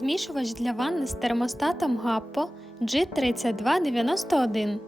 Змішувач для ванни з термостатом Гаппо G3291.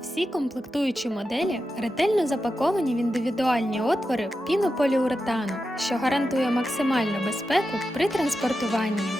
Всі комплектуючі моделі ретельно запаковані в індивідуальні отвори пінополіуретану, що гарантує максимальну безпеку при транспортуванні.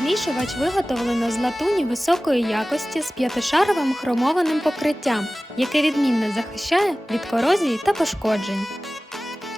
Змішувач виготовлено з латуні високої якості з п'ятишаровим хромованим покриттям, яке відмінно захищає від корозії та пошкоджень.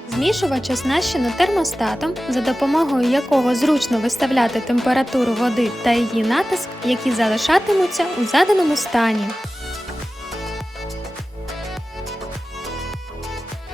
Змішувач оснащено термостатом, за допомогою якого зручно виставляти температуру води та її натиск, які залишатимуться у заданому стані.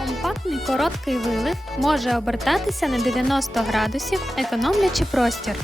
Компактний короткий вилив може обертатися на 90 градусів, економлячи простір.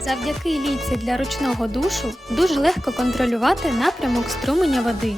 Завдяки лійці для ручного душу дуже легко контролювати напрямок струменя води.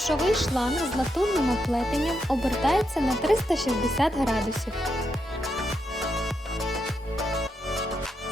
Душовий шланг з латунним оплетенням обертається на 360 градусів.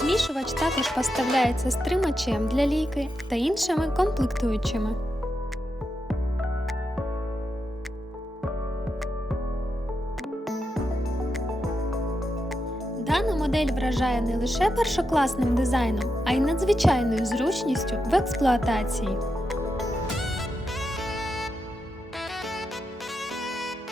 Змішувач також поставляється з тримачем для лійки та іншими комплектуючими. Дана модель вражає не лише першокласним дизайном, а й надзвичайною зручністю в експлуатації.